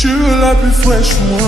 Tu veux la plus fraîche, moi.